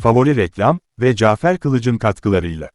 favori reklam ve Cafer Kılıç'ın katkılarıyla.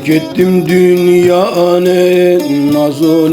Terk ettim dünyanın nazo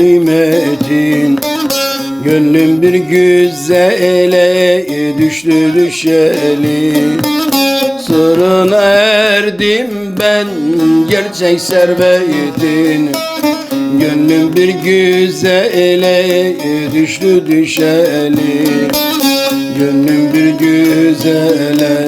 Gönlüm bir güzele düştü düşeli. Sırrına erdim ben gerçek servetin. Gönlüm bir güzele düştü düşeli. Gönlüm bir güzele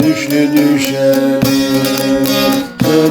düştü düşeli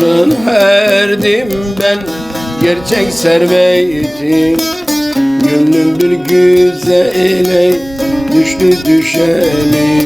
Sırrın erdim ben gerçek servetim Gönlüm bir güzele düştü düşeli.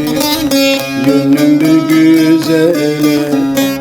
Gönlüm bir güzele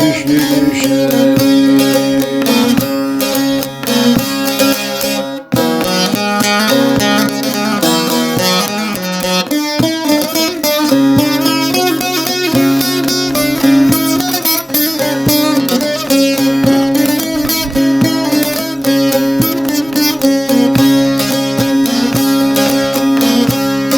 düştü düşeli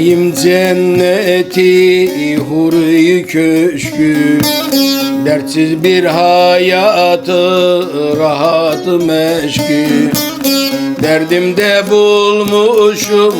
Neyleyim cenneti huri köşkü Dertsiz bir hayatı rahatı meşkü Derdimde bulmuşum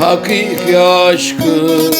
hakiki aşkı.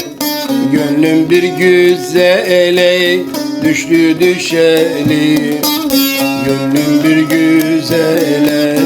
Gönlüm bir güzele düştü düşeli. Gönlüm bir güzele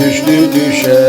düştü düşeli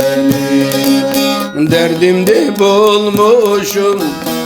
Derdimde bulmuşum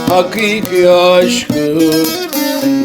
hakiki aşkı.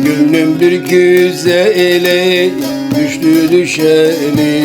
Gönlüm bir güzele düştü düşeli.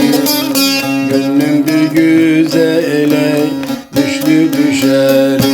Gönlüm bir güzele düştü düşeli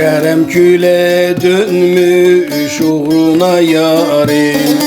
Kerem küle dönmüş uğruna yarim.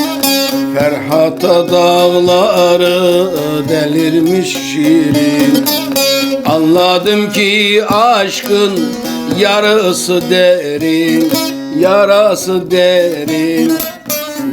Ferhat'a dağları delirmiş şirin Anladım ki aşkın yarısı derin Yarası derin.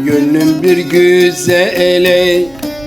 Gönlüm bir güzele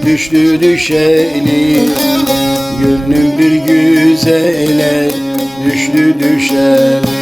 düştü düşeli. Gönlüm bir güzele düştü düşeli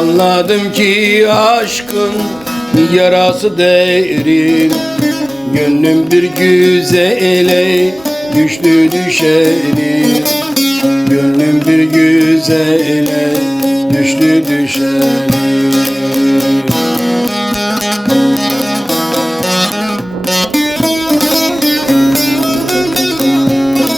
Anladım ki aşkın yarası derin. Gönlüm bir güzele düştü düşeli Gönlüm bir güzele düştü düşeli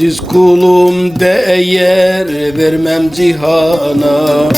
Aciz kulum değer vermem cihana.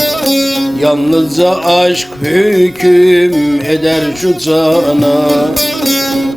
Yalnızca aşk hüküm eder şu cana.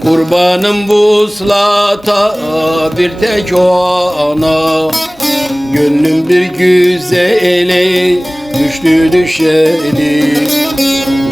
Kurbanım vuslata bir tek o ana. Gönlüm bir güzele düştü düşeli.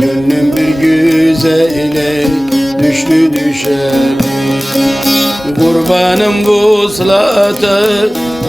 Gönlüm bir güzele düştü düşeli Kurbanım vuslata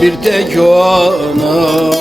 bir tek o ana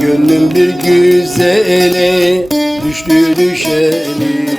Gönlüm bir güzele düştü düşeli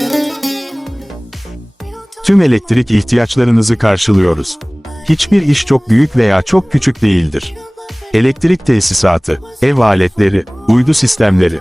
Tüm elektrik ihtiyaçlarınızı karşılıyoruz. Hiçbir iş çok büyük veya çok küçük değildir. Elektrik tesisatı, ev aletleri, uydu sistemleri,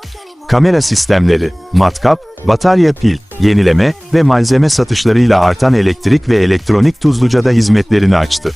kamera sistemleri, matkap, batarya pil, yenileme ve malzeme satışlarıyla artan elektrik ve elektronik Tuzluca'da hizmetlerini açtı.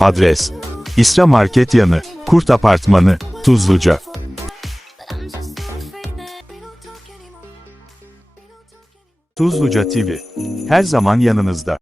Adres İsra Market yanı, Kurt Apartmanı, Tuzluca. Tuzluca TV. Her zaman yanınızda.